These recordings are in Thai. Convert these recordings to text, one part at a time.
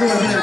네. 네.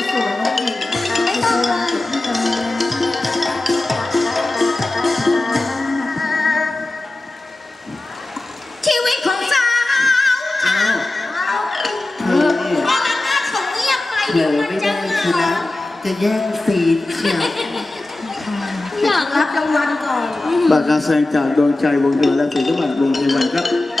บัตรการแสดงจากดวงใจวงเดวงและศิลปบัตวงเทวันครับ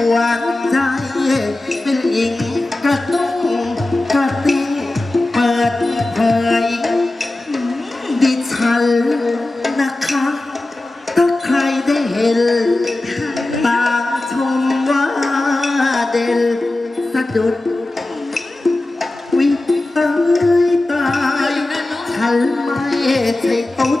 ใส่ตุ๊ด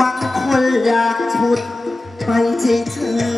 บางคนอยากชุด ไปเฉย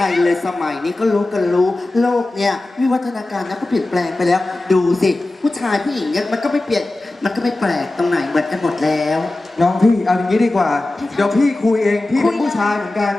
รเลยสมัยนี้ก็รู้กันรู้ โลกเนี่ยวิวัฒนาการนะก็เปลี่ยนแปลงไปแล้ว ดูสิ ผู้ชายผู้หญิงเนี่ยมันก็ไม่เปลี่ยน มันก็ไม่แปลกตรงไหนเหมือนกันหมดแล้ว น้องพี่เอาอย่างนี้ดีกว่า เดี๋ยวพี่คุยเอง พี่เป็นผู้ชายเหมือนกัน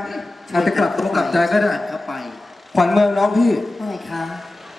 อาจจะกลับตัวกลับใจก็ได้เข้าไปขวัญเมืองน้องพี่ ว่าไะ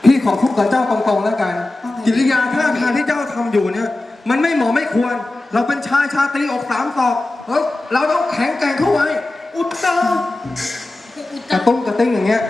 พี่ขอพูดกับเจ้าตรงๆแล้วกันกิริยาท่าทางที่เจ้าทำอยู่เนี่ย มันไม่เหมาะไม่ควร เราเป็นชายชาตรีอกสามศอกเฮ้ยเราต้องแข็งแกร่งเข้าไว้ อุตตา กระตุ้งกระติ้งอย่างเงี้ย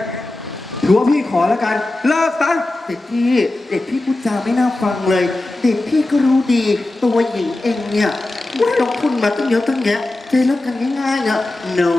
ถือว่าพี่ขอแล้วกันเลิกซะเด็กพี่ เด็กพี่พูดจาไม่น่าฟังเลย เด็กพี่ก็รู้ดี ตัวหญิงเองเนี่ยว่าเราคุณมาตั้งเยอะตั้งแยะจะเลิกกันง่ายๆอะ no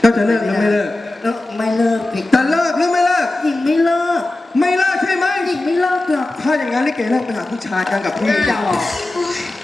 เจ้าจะเลิกหรือไม่เลิกเลิกไม่เลิกพี่จะเลิกหรือไม่เลิกหญิงไม่เลิก ไม่เลิกใช่ไหมหญิงไม่เลิกหรอกถ้าอย่างนั้นลิเกเลิกไปหาผู้ชายกันกับพี่อย่าหรอก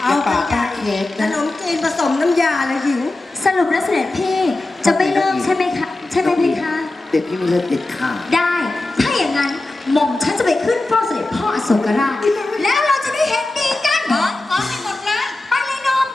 เอาปากกาเค้กขนะนมจีนผสมน้ำยาเลยหญิงสรุปแล้วเสด็จพี่จะไม่เลิกใช่ไหมคะ ใช่ไหมพี่คะ เด็กพี่ไม่เลิกเด็ดขาดได้ ถ้าอย่างนั้นหม่อมฉันจะไปขึ้นเฝ้าเสด็จพ่ออโศกราช แล้วเราจะได้เห็นดีกันขอขอให้หมดเลยไปเลยนม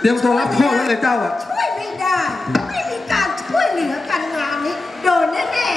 เตรียมตัวรับโทษแล้วเลยเจ้าอะช่วยไม่ได้ ไม่มีการช่วยเหลือกันงานนี้ โดนแน่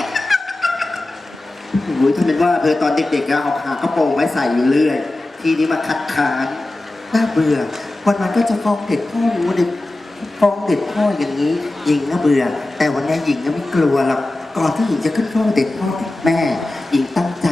โอ้ยถ้าเป็นว่าเธอตอนเด็กๆอะเอาขากระโปรงไว้ใส่อยู่เรื่อย ทีนี้มาคัดค้านน่าเบื่อวันนั้นก็จะฟ้องเด็กพ่อรู้เด็ก ฟ้องเด็กพ่ออย่างนี้หญิงน่าเบื่อ แต่วันนี้หญิงก็ไม่กลัวหรอกก่อนที่หญิงจะขึ้นเฝ้าเด็กพ่อติดแม่ หญิงตั้งใจ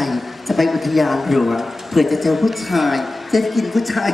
จะไปอุทยานหลวงเพื่อจะเจอผู้ชาย จะกินผู้ชาย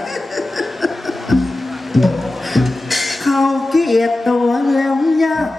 เขาเกลียดตัวแล้วยาก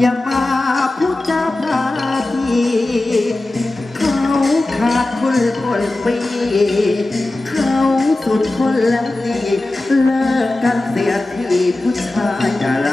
อย่ามาพูดจาพาทีเขาขาดคนคนปี เขาสุดคนแล้วนี่เลิก กันเสียทีผู้ชายอะไร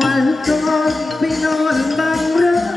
วันก่อนไปนอนบางเรื่อง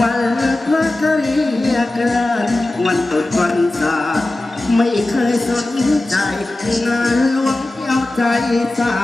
วันพระกเรียกกันวันตดวันสาไม่เคยสนใจ งานหลวงเอาใจใส่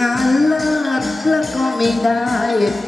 งานเลิศแล้วก็ไม่ได้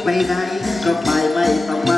ไปไหนก็ไปไม่ต้องมา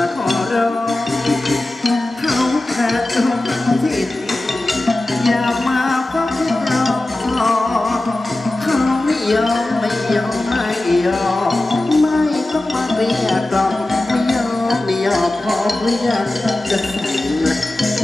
ยอมไม่ยอมไม่ยอมไม่ต้องมาเรียกกล่อมไม่ยอมไม่ยอมพอเรียกจะสิง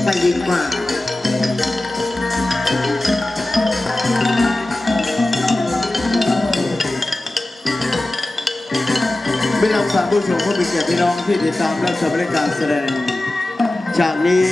ไปดีกว่าไม่นำสามผู้ชมผู้มีเกียรติพี่น้องที่ติดตามรับชมรายการแสดงจากนี้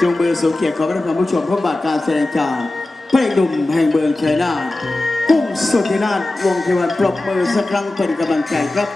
จงเบอร์สูงเกียรติขอพระคุณผู้ชมพระบาทการแสดงจากพระเอกหนุ่มแห่งเมืองชัยนาท กุ้งสุธินาถวงเทวันปรบมือสักครั้งเป็นกำลังใจครับ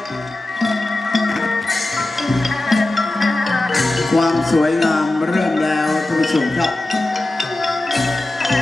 ความสวยงามเริ่มแล้วท่านผู้ชมครับ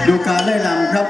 ดูการได้ลำครับ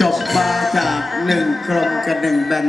จบมาจากหนึ่งกรมกับหนึ่งแบน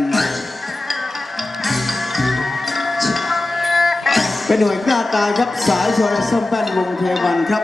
เป็นหน่วยกล้าตายครับสายชนแลส้มแป้นวงเทวันครับ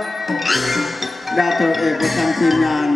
ดาตัวเอกประจำทีมงาน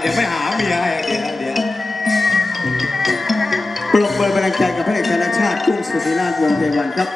เดี๋ยวไปหาเมียให้เดี๋ยวเดี๋ยวปรบมือเป็นกำลังใจกับพระเอกชนชาติกุ้งสุธินาชวงเทวันครับ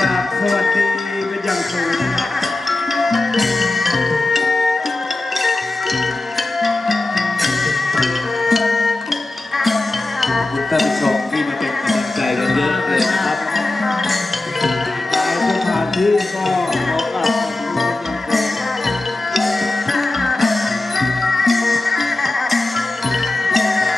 กราบสวัสดีเป็นอย่างสูง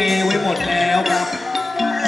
เกไว้หมดแล้วครับ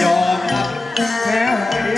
ยอมครับแพ้หอย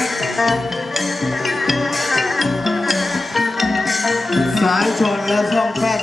สายชนและส้มแป้น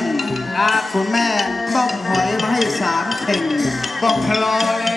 คุณแม่ต้องหอยมาให้สามเข่งบองคลอเลย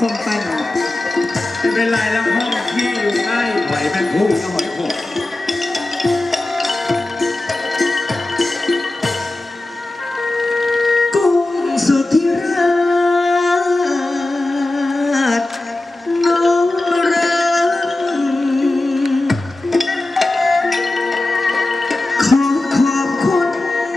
ส้มแป้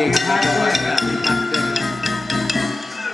มีพัดด้วยนะ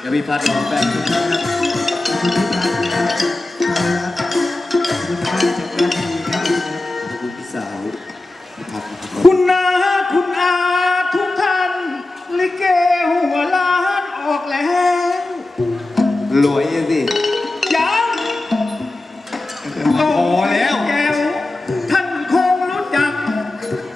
เดี๋ยวมีพัดรอแป๊บนึง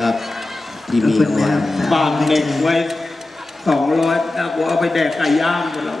นะครับ ที่มีรางวัลบางเด็กไว้สองร้อยแต่กูเอาไปแดกไก่ย่างหมดแล้ว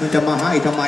มันจะมาให้ทำไม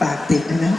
ฝากติดนะนะ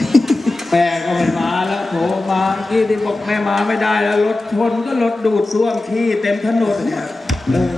แม่ก็ไม่มาแล้วโทรมาเมื่อกี้ที่บอกแม่มาไม่ได้แล้วรถชนก็รถดูดซ่วมขี้เต็มถนนเนี่ยเออ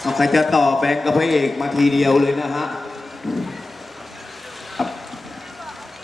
เอาใครจะต่อแบงค์กับพระเอกมาทีเดียวเลยนะฮะ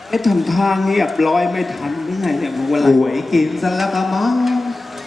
ไอ้ทำทางเงียบร้อยไม่ทันหรือไงเนี่ยมึงเวลาหวยกินซะแล้วก็มั้ง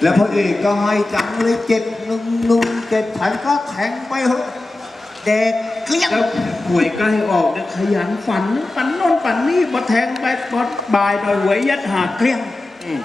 แล้วพระเอกก็ให้จังเลยเจ็ดหนุ่มนุ่มเจ็ดพันก็แทงไปเถอะแดกเกลี้ยงแล้วหวยใกล้ออกเนี่ยขยันฝันฝันโน่นฝันนี่พอแทงไปพอบายหน่อยหวยยัดหาเกลี้ยงอืม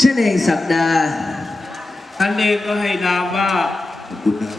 ชื่อเองสัปดาห์ท่านเองก็ให้นามว่าขอบคุณนะ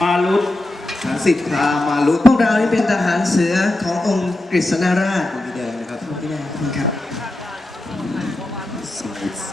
มารุตทั้งสิทธามาลุพวกเรานี่เป็นทหารเสือขององค์กฤษณราช พี่แดงนะครับ พี่แดงคุณครับ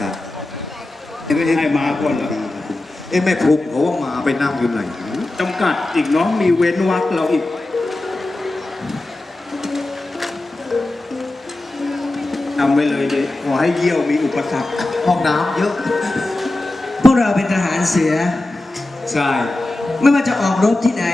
สมุทรศักดิ์ให้มาก่อนแล้วดีครับเอ้แม่ภูมิเขาว่ามาไปนั่งอยู่ไหนจำกัดอีกเนาะมีเว้นวักเราอีก ทำไว้เลยดิขอให้เยี่ยวมีอุปสรรค ห้องน้ำเยอะ พวกเราเป็นทหารเสือ ใช่ ไม่ว่าจะออกรบที่ไหน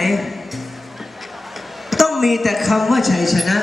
ต้องมีแต่คำว่าชัยชนะ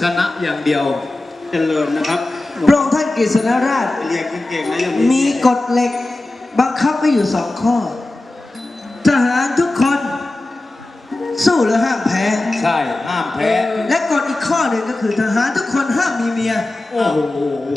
ชนะอย่างเดียว เจริญนะครับ พระองค์ท่านกฤษณราช เรียนเก่งๆนะยังมีกฎเหล็กบังคับไว้อยู่สองข้อ ทหารทุกคน สู้และห้ามแพ้ ใช่ห้ามแพ้และกฎอีกข้อหนึ่งก็คือทหารทุกคนห้ามมีเมีย โอ้โห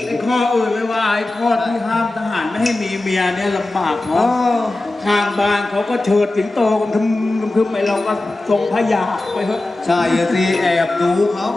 ไอ้ข้ออื่นไม่ว่าไอ้ข้อที่ห้ามทหารไม่ให้มีเมียเนี่ยลำบากเขาทางบ้านเขาก็เชิดสิงโตกันทึมทึมไปเราก็ส่งพยาไปเถอะ ใช่สิแอบดูเขา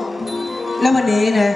และวันนี้นะ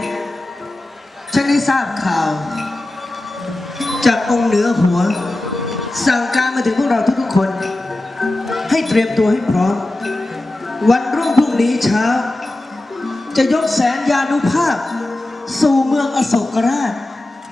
ฉันได้ทราบข่าว จากองค์เหนือหัว สั่งการมาถึงพวกเราทุกๆคน ให้เตรียมตัวให้พร้อม วันรุ่งพรุ่งนี้เช้า จะยกแสนยานุภาพ สู่เมืองอโศกราช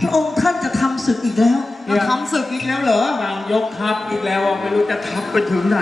พระองค์ท่านจะทำศึกอีกแล้ว มาทำศึกอีกแล้วเหรอ บางยกทัพอีกแล้วไม่รู้จะทัพไปถึงไหน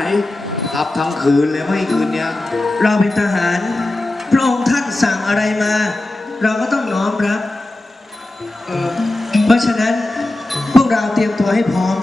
ทับทั้งคืนเลยไม่คืนเนี้ยเราเป็นทหาร พระองค์ท่านสั่งอะไรมา เราก็ต้องน้อมรับ เพราะฉะนั้นพวกเราเตรียมตัวให้พร้อม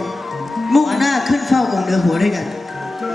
มุ่งหน้าขึ้นเฝ้าองค์เหนือหัวด้วยกัน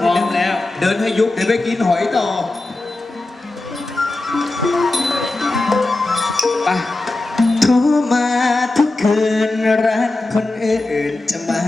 พร้อมแล้ว เดินให้ยุบเดี๋ยวไปกินหอยต่อไปโทรมาทุกคืนรักคนอื่นจะมา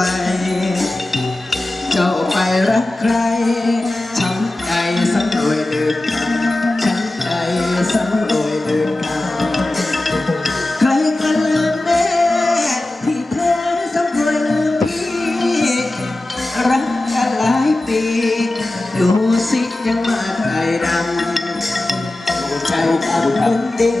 ดิน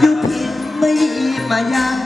อยู่พินไม่มายัง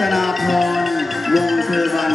จนาพรวงเทวัน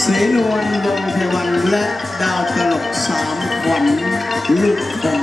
เสนวนวงเทวันและดาวตลกสามขวัญลูกคอ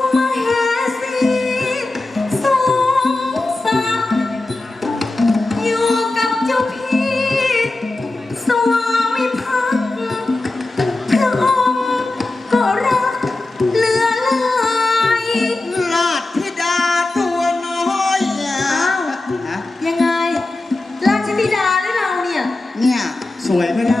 วยไม่ได้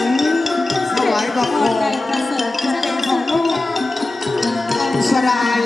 องค์เสด็จถวายบังคมใจประเสริฐจเป็นของลูกองค์สดาย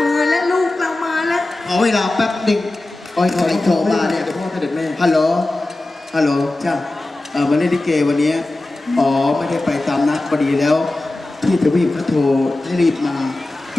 มาแล้วลูกเรามาแล้วขอเวลาแป๊บหนึ่งโอ้ยขออีกโทรมาเนี่ยเดี๋ยวพ่อเสด็จแม่ฮัลโหลฮัลโหลจ้าเอ่อมาเล่นลิเกวันนี้อ๋อไม่ได้ไปตามนัดพอดีแล้วพี่ทวีปเขาโทรให้รีบมา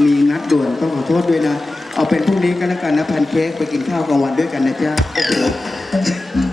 มีนัดด่วนต้องขอโทษด้วยนะ เอาเป็นพรุ่งนี้ก็แล้วกันนะแพนเค้กไปกินข้าวกลางวันด้วยกันนะจ๊ะแพนเค้กแ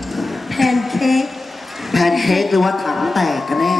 พนเค้กหรือว่าถังแตกกันแน่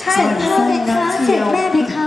ใช่พ่อเพคะเสด็จแม่เพคะ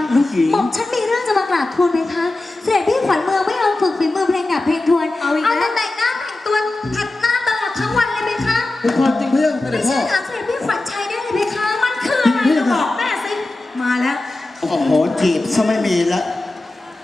หม่อมฉันมีเรื่องจะมากราบทูลเพคะ เสด็จพี่ขวัญเมืองไม่ยอมฝึกฝีมือเพลงดับเพลงทวน เอาอีกแล้ว แต่แต่งหน้าแต่งตัวขัดหน้าตลอดทั้งวันเลยเพคะเป็นความจริงเพื่อนเสด็ไม่จพ่อใช่ถามเสด็จพี่ขวัญชัยได้เลยเพคะ มันคืออะไรเราบอกแม่สิ มาแล้ว โอ้โหจีบซะไม่มีละ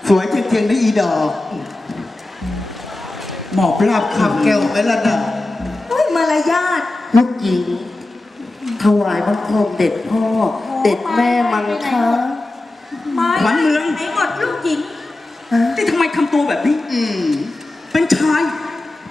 สวยจริงๆนะอีดอก หมอบราบคำแก้วไหมล่ะนะเฮ้ ยมารยาทลูกหญิง ถวายบังคมเด็ดพ่อ เด็ดแม่มังคะไม้ขวัญเมือง ไหนหมดลูกหญิง นี่ทำไมทำตัวแบบนี้ อืมเป็นชาย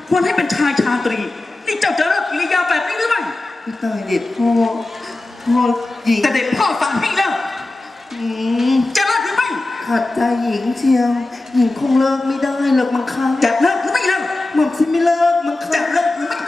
ควรให้เป็นชายชาตรี นี่เจ้าจะเลิกกิริยาแบบนี้หรือไม่ไม่ ตายเด็ดพ่อพ่อหญิงแต่เด็กพ่อสั่งให้เลิกอืมจะเลิกหรือไม่ ขัดใจหญิงเชียว หญิงคงเลิกไม่ได้หรอกมังคะจะเลิกหรือไม่เลิกหม่อมฉันไม่เลิกมังคะจะเลิกหรือไม่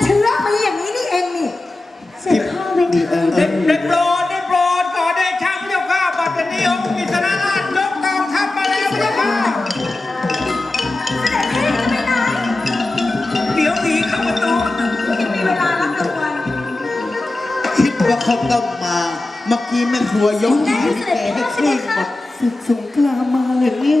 แม่ครัวยกได้ให้เสลิด็จเกพ่อให้ใช่ไหมขึ้นหมคะดศึกสงครามมาเลยเนี่ย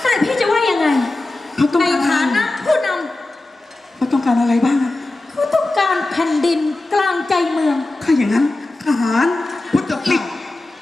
เสด็จพี่จะว่ายังไงเขาต้องในการ ฐานะผู้นเขาต้องการอะไรบ้างอะำเขาต้องการแผ่นดินกลางใจเมือง ถ้าอย่างนั้นทหารพุทธกิจ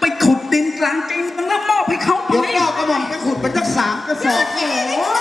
ไปขุดดินกลางใจเมืองแล้วมอบให้เขาไปเดี๋ยวเก้ากระหม่อมไปขุดเป็นทักสามกระสอบโอ้โห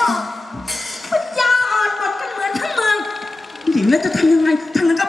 ปัญญาอ่อนหมดกันเหมือนทั้งเมือง หญิงแล้วจะทำยังไงทางนั้นก็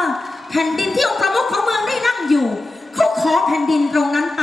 ว่าแผ่นดินที่องค์ประมุขของเมืองได้นั่งอยู่ เขาขอแผ่นดินตรงนั้นไป